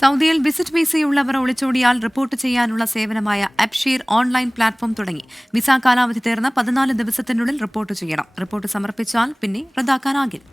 സൗദിയിൽ വിസിറ്റ് വിസയുള്ളവർ ഒളിച്ചോടിയാൽ റിപ്പോർട്ട് ചെയ്യാനുള്ള സേവനമായ അപ്ഷീർ ഓൺലൈൻ പ്ലാറ്റ്ഫോം തുടങ്ങി. വിസ കാലാവധി തീർന്ന പതിനാല് ദിവസത്തിനുള്ളിൽ റിപ്പോർട്ട് ചെയ്യണം. റിപ്പോർട്ട് സമർപ്പിച്ചാൽ പിന്നെ റദ്ദാക്കാനാകില്ല.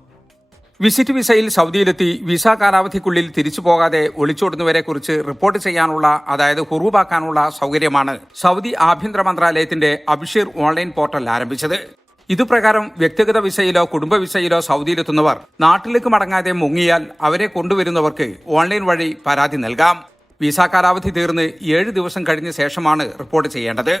വിസിറ്റ് വിസയിൽ സൗദിയിലെത്തി വിസ കാലാവധിക്കുള്ളിൽ തിരിച്ചു പോകാതെ ഒളിച്ചോടുന്നവരെ കുറിച്ച് റിപ്പോർട്ട് ചെയ്യാനുള്ള അതായത് ഹുറൂബാക്കാനുള്ള സൗകര്യമാണ് സൗദി ആഭ്യന്തര മന്ത്രാലയത്തിന്റെ അബിഷീർ ഓൺലൈൻ പോർട്ടൽ ആരംഭിച്ചത്. ഇതുപ്രകാരം വ്യക്തിഗത വിസയിലോ കുടുംബ വിസയിലോ സൗദിയിലെത്തുന്നവർ നാട്ടിലേക്ക് മടങ്ങാതെ മുങ്ങിയാൽ അവരെ കൊണ്ടുവരുന്നവർക്ക് ഓൺലൈൻ വഴി പരാതി നൽകാം. വിസ കാലാവധി തീർന്ന് ഏഴ് ദിവസം കഴിഞ്ഞ ശേഷമാണ് റിപ്പോർട്ട് ചെയ്യേണ്ടത്.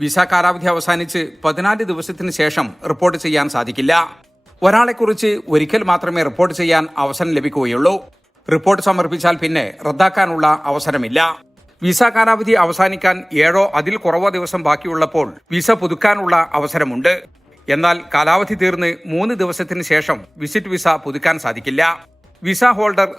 വിസ കാലാവധി അവസാനിച്ച് പതിനാല് ദിവസത്തിന് ശേഷം റിപ്പോർട്ട് ചെയ്യാൻ സാധിക്കില്ല. ഒരാളെക്കുറിച്ച് ഒരിക്കൽ മാത്രമേ റിപ്പോർട്ട് ചെയ്യാൻ അവസരം ലഭിക്കുകയുള്ളൂ. റിപ്പോർട്ട് സമർപ്പിച്ചാൽ പിന്നെ റദ്ദാക്കാനുള്ള അവസരമില്ല. വിസ കാലാവധി അവസാനിക്കാൻ ഏഴോ അതിൽ കുറവോ ദിവസം ബാക്കിയുള്ളപ്പോൾ വിസ പുതുക്കാനുള്ള അവസരമുണ്ട്. എന്നാൽ കാലാവധി തീർന്ന് മൂന്ന് ദിവസത്തിന് ശേഷം വിസിറ്റ് വിസ പുതുക്കാൻ സാധിക്കില്ല. വിസ ഹോൾഡർ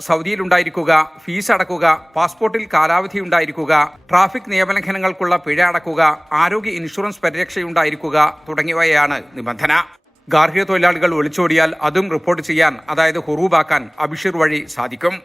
സൗദിയിലുണ്ടായിരിക്കുക ഫീസ് അടക്കുക പാസ്പോർട്ടിൽ കാലാവധി ഉണ്ടായിരിക്കുക ട്രാഫിക് നിയമലംഘനങ്ങൾക്കുള്ള പിഴ അടക്കുക ആരോഗ്യ ഇൻഷുറൻസ് പരിരക്ഷയുണ്ടായിരിക്കുക തുടങ്ങിയവയാണ് നിബന്ധന. ഗാർഹിക തൊഴിലാളികൾ ഒളിച്ചോടിയാൽ അതും റിപ്പോർട്ട് ചെയ്യാൻ അതായത് ഹുറൂബാക്കാൻ അബിഷീർ വഴി സാധിക്കും.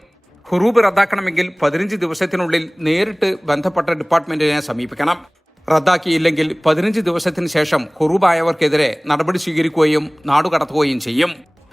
ഹുറൂബ് റദ്ദാക്കണമെങ്കിൽ പതിനഞ്ച് ദിവസത്തിനുള്ളിൽ നേരിട്ട് ബന്ധപ്പെട്ട ഡിപ്പാർട്ട്മെന്റിനെ സമീപിക്കണം. റദ്ദാക്കിയില്ലെങ്കിൽ പതിനഞ്ച് ദിവസത്തിന് ശേഷം ഹുറൂബായവർക്കെതിരെ നടപടി സ്വീകരിക്കുകയും നാടുകടത്തുകയും ചെയ്യും.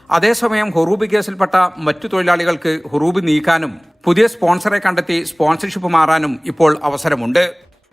അതേസമയം ഹുറൂബ് കേസിൽപ്പെട്ട മറ്റു തൊഴിലാളികൾക്ക് ഹുറൂബ് നീക്കാനും പുതിയ സ്പോൺസറെ കണ്ടെത്തി സ്പോൺസർഷിപ്പ് മാറാനും ഇപ്പോൾ അവസരമുണ്ട്.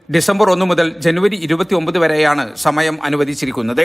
ഡിസംബർ ഒന്ന് മുതൽ ജനുവരി ഇരുപത്തിയൊമ്പത് വരെയാണ് സമയം അനുവദിച്ചിരിക്കുന്നത്.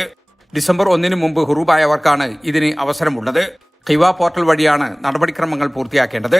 ഡിസംബർ ഒന്നിന് മുമ്പ് ഹുറൂബായവർക്കാണ് ഇതിന് അവസരമുള്ളത്. ഖിവ പോർട്ടൽ വഴിയാണ് നടപടിക്രമങ്ങൾ പൂർത്തിയാക്കേണ്ടത്.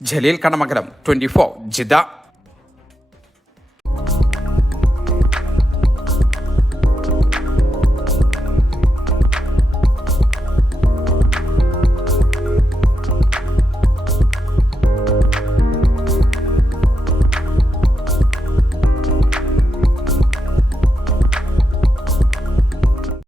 Jaleel Kanamangalam twenty four Jeddah